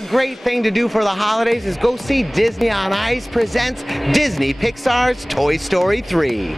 A great thing to do for the holidays is go see Disney on Ice presents Disney Pixar's Toy Story 3.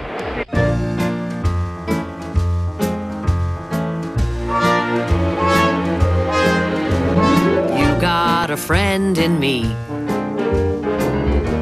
You got a friend in me.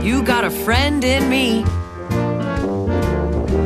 You got a friend in me.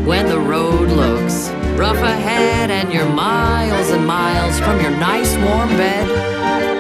When the road looks rough ahead and you're miles and miles from your nice warm bed,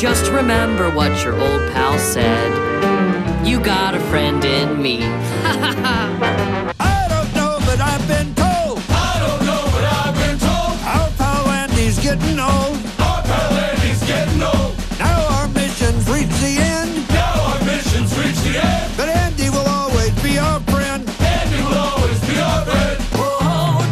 just remember what your old pal said. You got a friend in me. I don't know, but I've been told. I don't know, but I've been told. Our pal Andy's getting old.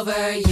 over you.